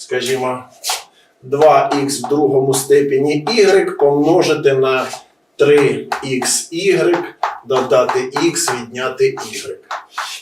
скажімо, 2х в другому степені y помножити на 3xy, додати x, відняти y.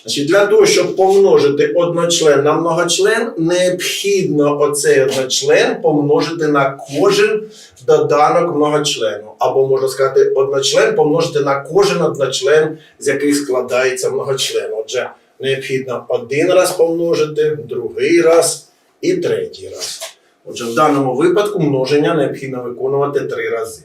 Значить, для того, щоб помножити одночлен на многочлен, необхідно оцей одночлен помножити на кожен доданок многочлену. Або можна сказати, одночлен помножити на кожен одночлен, з яких складається многочлен. Отже, необхідно один раз помножити, другий раз і третій раз. Отже, в даному випадку множення необхідно виконувати три рази.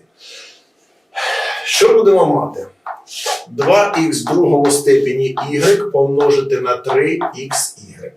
Що будемо мати? 2х в другому степені y помножити на 3xy.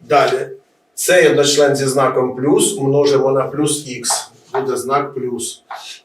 Далі. Цей одночлен зі знаком плюс множимо на плюс х. Буде знак плюс.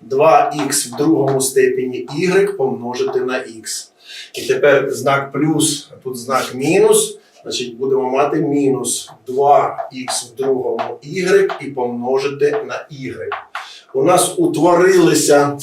2х в другому степені y помножити на х. І тепер знак плюс, а тут знак мінус. Значить, будемо мати мінус 2х в другому y і помножити на y. У нас утворилися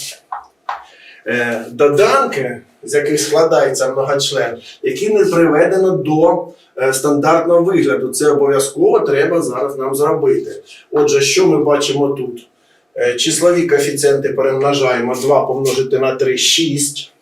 е, доданки, з яких складається многочлен, які не приведено до е, стандартного вигляду. Це обов'язково треба зараз нам зробити. Отже, що ми бачимо тут? Е, числові коефіцієнти перемножаємо 2 помножити на 3 6.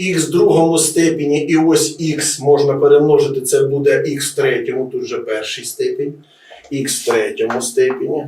Х в другому степені і ось х можна перемножити, це буде х в третьому, тут вже перший степінь, х в третьому степені.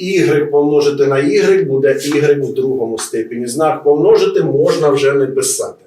Y помножити на y буде y в другому степені. Знак помножити можна вже не писати.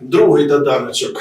Другий доданочок.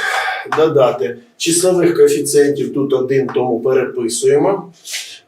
Додати числових коефіцієнтів тут один, тому переписуємо.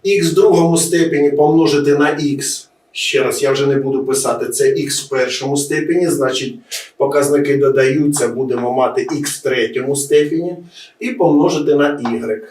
Х в другому степені помножити на х. Ще раз, я вже не буду писати, це х в першому степені, значить показники додаються, будемо мати х в третьому степені і помножити на y.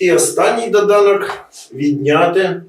І останній доданок відняти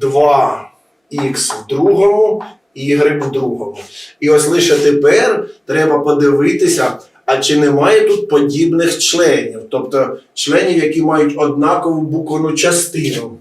2х в другому, y в другому. І ось лише тепер треба подивитися, а чи немає тут подібних членів, тобто членів, які мають однакову буквену частину.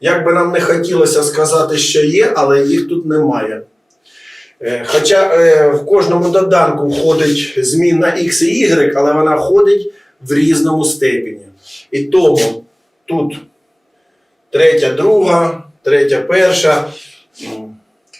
Як би нам не хотілося сказати, що є, але їх тут немає. Е, Хоча е, в кожному доданку входить змінна x і y, але вона входить в різному степені. І тому тут третя, друга, третя, перша.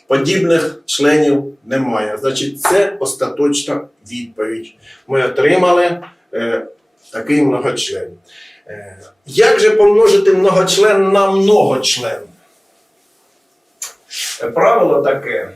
Подібних членів немає. Значить, це остаточна відповідь. Ми отримали е, такий многочлен. Е, як же помножити многочлен на многочлен? Е, Правило таке.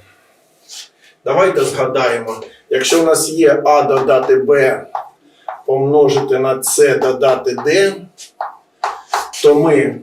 Давайте згадаємо. Якщо у нас є А додати Б помножити на С додати Д, то ми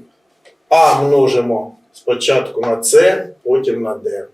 А множимо спочатку на С, потім на Д.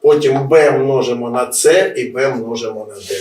Потім Б множимо на С і Б множимо на Д.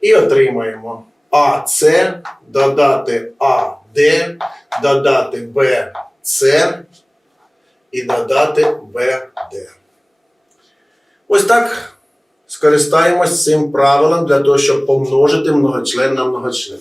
І отримаємо АС додати АД, додати БС і додати БД. Ось так скористаємось цим правилом для того, щоб помножити многочлен на многочлен.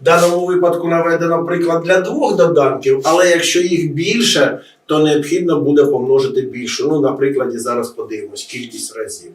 В даному випадку наведено приклад для двох доданків, але якщо їх більше, то необхідно буде помножити більше. Ну, на прикладі зараз подивимось кількість разів.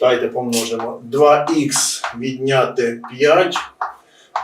Давайте помножимо 2х відняти 5,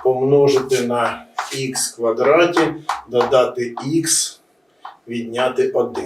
помножити на х квадраті, додати х, відняти 1.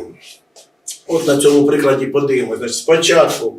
От на цьому прикладі подивимось. Значить, спочатку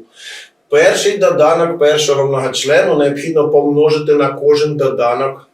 перший доданок першого многочлену необхідно помножити на кожен доданок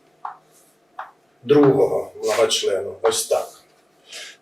другого многочлену. Ось так.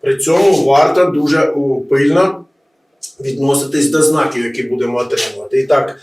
При цьому варто дуже пильно відноситись до знаків, які будемо отримувати. І так,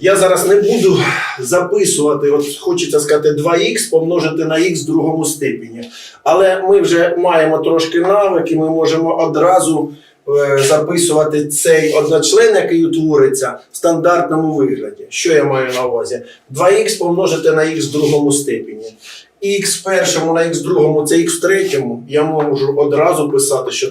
я зараз не буду записувати, от хочеться сказати 2х помножити на х в другому степені. Але ми вже маємо трошки навики, ми можемо одразу е, записувати цей одночлен, який утвориться в стандартному вигляді. Що я маю на увазі? 2х помножити на х в другому степені. Х першому на х другому це х в третьому. Я можу одразу писати, що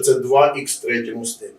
це 2х в третьому степені.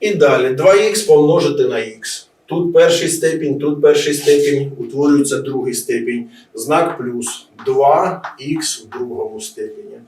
І далі 2х помножити на х. Тут перший степінь, тут перший степінь, утворюється другий степінь. Знак плюс 2х в другому степені.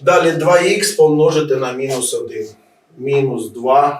Далі 2х помножити на мінус 1. Мінус 2х.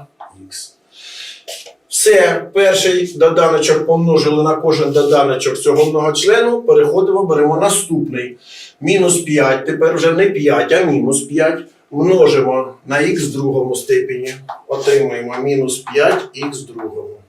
Все, перший доданочок помножили на кожен доданочок цього многочлену. Переходимо, беремо наступний. Мінус 5, тепер вже не 5, а мінус 5. Множимо на х в другому степені. Отримуємо мінус 5х в другому.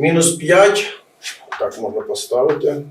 Мінус 5, так можна поставити.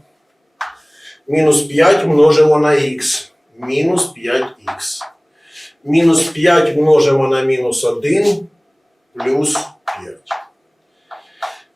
Мінус 5 множимо на х. Мінус 5х. Мінус 5 множимо на мінус 1 плюс 5.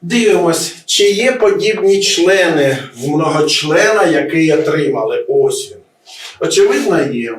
Дивимось, чи є подібні члени в многочлена, який отримали. Ось він. Очевидно, є.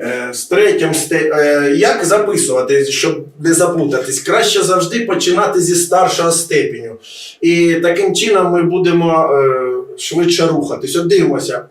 Е, З третім е, Як записувати, щоб не заплутатись? Краще завжди починати зі старшого степеню. І таким чином ми будемо е, швидше рухатись. От дивимося.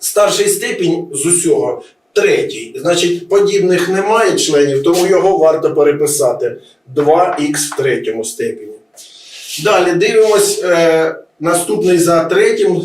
Старший степінь з усього третій. Значить, подібних немає членів, тому його варто переписати 2х в третьому степені. Далі дивимось, наступний за третім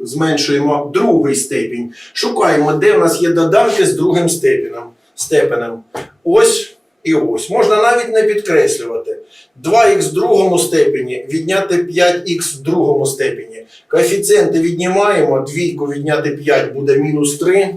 зменшуємо другий степінь. Шукаємо, де в нас є доданки з другим степенем. степенем. Ось і ось. Можна навіть не підкреслювати. 2х в другому степені відняти 5х в другому степені. Коефіцієнти віднімаємо, двійку відняти 5 буде мінус 3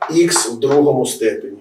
х в другому степені.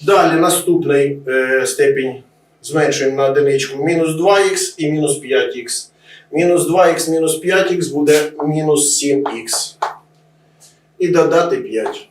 Далі наступний е, степінь зменшуємо на одиничку мінус 2х і мінус 5х. Мінус 2х мінус 5х буде мінус 7х. І додати 5.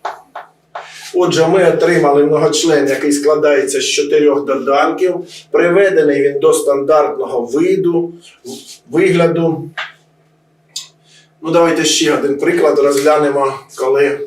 Отже, ми отримали многочлен, який складається з чотирьох доданків. Приведений він до стандартного виду, вигляду. Ну, давайте ще один приклад розглянемо, коли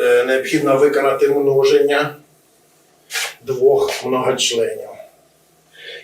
е, необхідно виконати множення двох многочленів.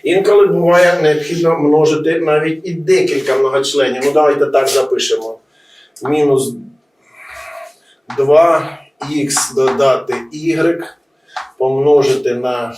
Інколи буває необхідно множити навіть і декілька многочленів. Ну, давайте так запишемо. Мінус 2х додати y, помножити на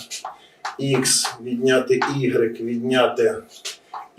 х, відняти y, відняти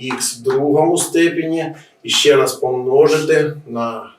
х в другому степені. І ще раз помножити на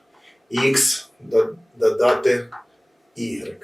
х додати y.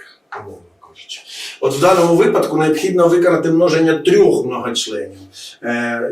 кажучи. От в даному випадку необхідно виконати множення трьох многочленів. Е,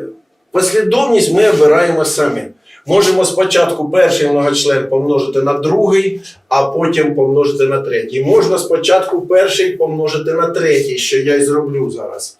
послідовність ми обираємо самі. Можемо спочатку перший многочлен помножити на другий, а потім помножити на третій. Можна спочатку перший помножити на третій, що я і зроблю зараз.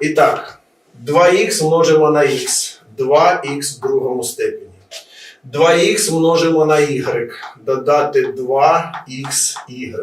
І так, 2х множимо на х, 2х в другому степені. 2х множимо на y, додати 2xy.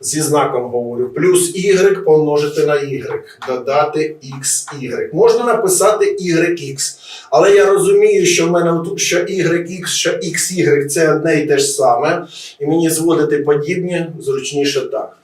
Зі знаком говорю. Плюс y помножити на y, додати xy. Можна написати yx. Але я розумію, що в мене тут що YX, що XY це одне і те ж саме. І мені зводити подібні зручніше так.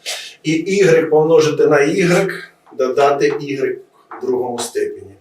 І y помножити на y, додати y в другому степені.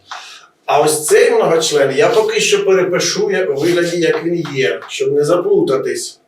А ось цей многочлен я поки що перепишу у вигляді, як він є, щоб не заплутатись.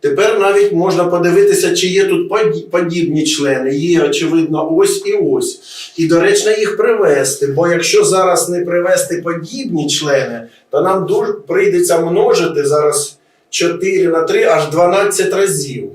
Тепер навіть можна подивитися, чи є тут подібні члени. Є, очевидно, ось і ось. І доречно їх привести. Бо якщо зараз не привести подібні члени, то нам дуже прийдеться множити зараз 4 на 3 аж 12 разів.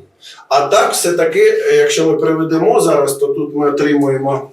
А так, все-таки, якщо ми приведемо зараз, то тут ми отримуємо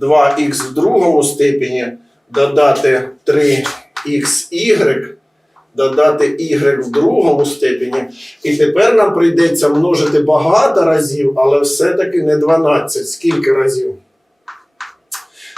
2х в другому степені, додати 3xy, додати y в другому степені. І тепер нам прийдеться множити багато разів, але все-таки не 12. Скільки разів?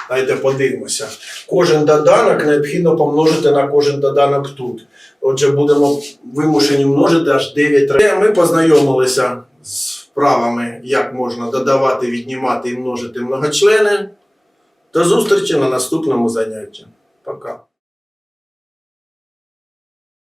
Давайте подивимося. Кожен доданок необхідно помножити на кожен доданок тут. Отже, будемо вимушені множити аж 9 разів. Ми познайомилися з вправами, як можна додавати, віднімати і множити многочлени. До зустрічі на наступному занятті. Пока.